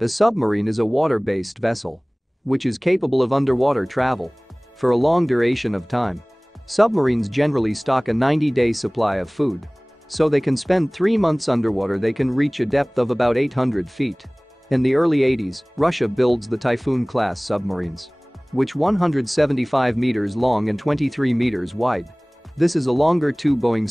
A submarine is a water-based vessel which is capable of underwater travel for a long duration of time. Submarines generally stock a 90-day supply of food. So they can spend three months underwater they can reach a depth of about 800 feet. In the early 80s, Russia builds the Typhoon-class submarines which 175 meters long and 23 meters wide. This is a longer two Boeing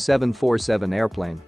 747 airplane.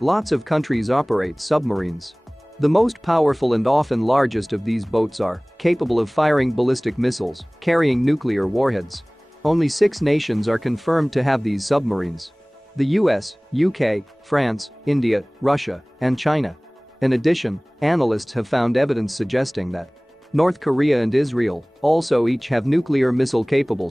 Lots of countries operate submarines. The most powerful and often largest of these boats are capable of firing ballistic missiles, carrying nuclear warheads. Only six nations are confirmed to have these submarines. The US, UK, France, India, Russia, and China. In addition, analysts have found evidence suggesting that North Korea and Israel also each have nuclear missile-capable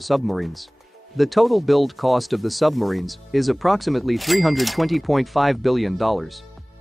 submarines. The total build cost of the submarines is approximately $320.5 billion.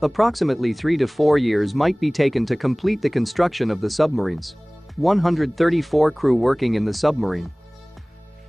Approximately 3 to 4 years might be taken to complete the construction of the submarines. 134 crew working in the submarine.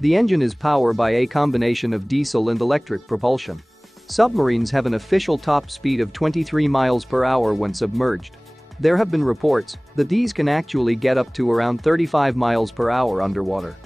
The engine is powered by a combination of diesel and electric propulsion. Submarines have an official top speed of 23 miles per hour when submerged. There have been reports that these can actually get up to around 35 miles per hour underwater.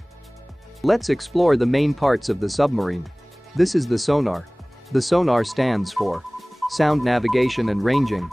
Let's explore the main parts of the submarine. This is the sonar. The sonar stands for sound navigation and ranging.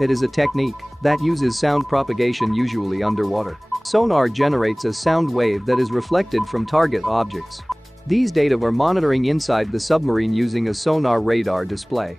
It is a technique that uses sound propagation usually underwater. Sonar generates a sound wave that is reflected from target objects. These data are monitoring inside the submarine using a sonar radar display.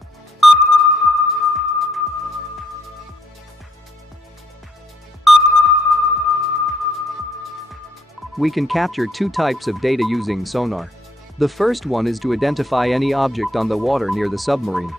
We can capture two types of data using sonar. The first one is to identify any object on the water near the submarine.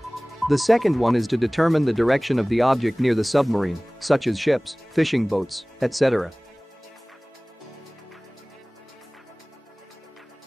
The second one is to determine the direction of the object near the submarine, such as ships, fishing boats, etc.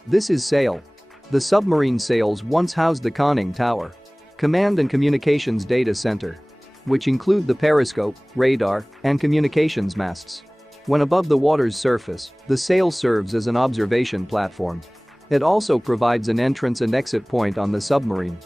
This is sail. The submarine sails once housed the conning tower, command and communications data center, which include the periscope, radar, and communications masts. When above the water's surface, the sail serves as an observation platform. It also provides an entrance and exit point on the submarine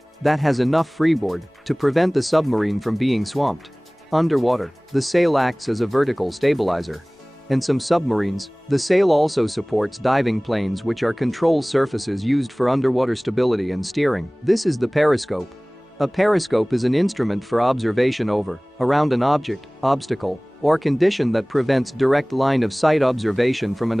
that has enough freeboard to prevent the submarine from being swamped. Underwater, the sail acts as a vertical stabilizer. In some submarines, the sail also supports diving planes which are control surfaces used for underwater stability and steering. This is the periscope. A periscope is an instrument for observation over, around an object, obstacle, or condition that prevents direct line of sight observation from an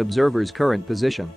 observer's current position.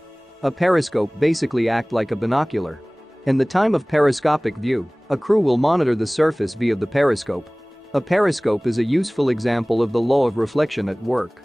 A periscope basically act like a binocular. In the time of periscopic view, a crew will monitor the surface via the periscope. A periscope is a useful example of the law of reflection at work.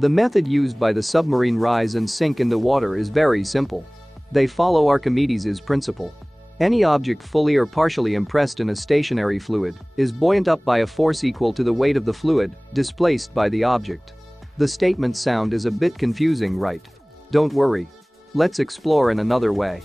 The method used by the submarine rise and sink in the water is very simple. They follow Archimedes' principle. Any object fully or partially impressed in a stationary fluid is buoyant up by a force equal to the weight of the fluid displaced by the object. The statement sound is a bit confusing right? Don't worry. Let's explore in another way.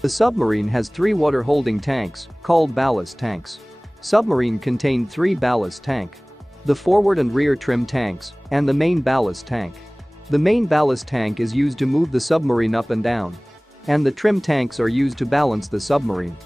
The submarine has three water holding tanks, called ballast tanks. Submarine contain three ballast tank. The forward and rear trim tanks, and the main ballast tank. The main ballast tank is used to move the submarine up and down, and the trim tanks are used to balance the submarine.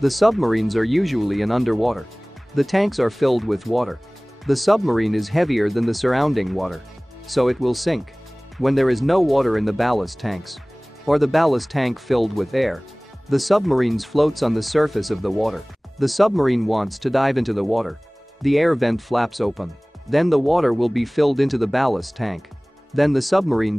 The submarines are usually in underwater. The tanks are filled with water. The submarine is heavier than the surrounding water. So it will sink. When there is no water in the ballast tanks. Or the ballast tank filled with air. The submarine floats on the surface of the water. The submarine wants to dive into the water. The air vent flaps open. Then the water will be filled into the ballast tank. Then the submarine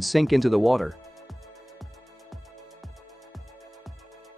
sink into the water.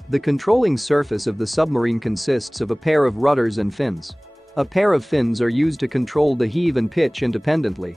The controlling surface of the submarine consists of a pair of rudders and fins. A pair of fins are used to control the heave and pitch independently.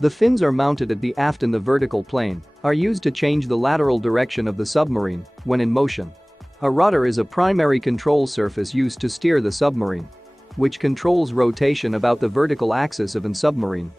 The fins are mounted at the aft in the vertical plane, are used to change the lateral direction of the submarine when in motion. A rudder is a primary control surface used to steer the submarine, which controls rotation about the vertical axis of an submarine.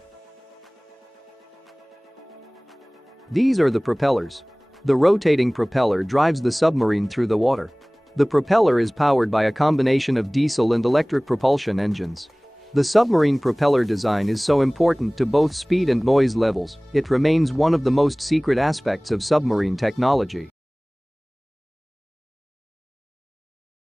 These are the propellers. The rotating propeller drives the submarine through the water. The propeller is powered by a combination of diesel and electric propulsion engines. The submarine propeller design is so important to both speed and noise levels, it remains one of the most secret aspects of submarine technology.